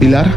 Pilar?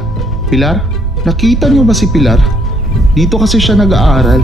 Pilar? Nakita niyo ba si Pilar? Dito kasi siya nag-aaral.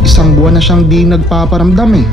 Isang buwan na siyang di nagpaparamdam eh.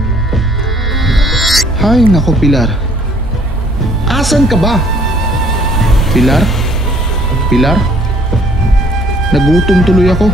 Hay nako Pilar. Asan ka ba? Pilar? Pilar? Nagutom tuloy ako.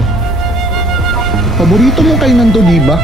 Paborito mong kainan to, di ba?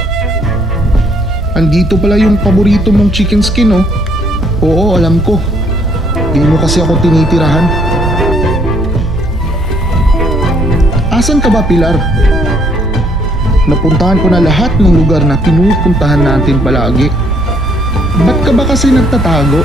Andito pala yung paborito mong chicken skin, oh. Oo, alam ko. Di mo kasi ako tinitirahan. Asan ka ba, Pilar? Napuntahan ko na lahat ng lugar na pinupuntahan natin palagi. Ba't ka ba kasi nagtatago?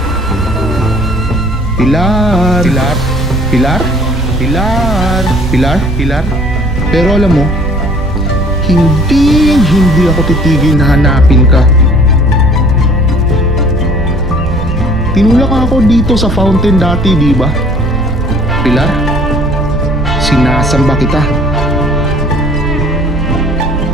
Pilar. Pilar. Pilar? Pilar. Pilar? Pilar? Pero alam mo, hindi, hindi ako titigil na hanapin ka. Tinulak ako dito sa fountain dati, di ba? Pilar? Sinasamba kita.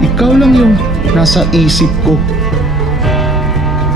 Ikaw lang yung nasa isip ko.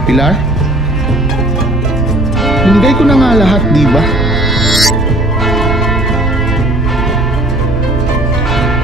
Pilar? Binigay ko na nga lahat, di ba?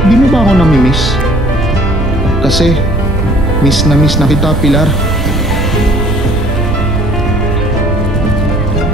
Di mo ba ako namimiss? Kasi, miss na miss na kita, Pilar.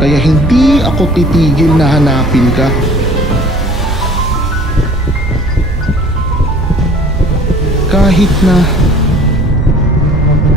Kaya hindi ako titigil na hanapin ka. Kahit na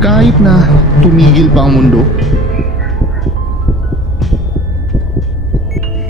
kahit na tumigil pa ang mundo.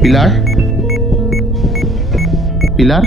Pilar? Pilar?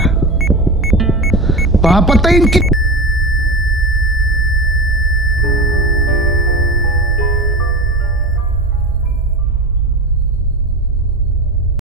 Papatayin kita!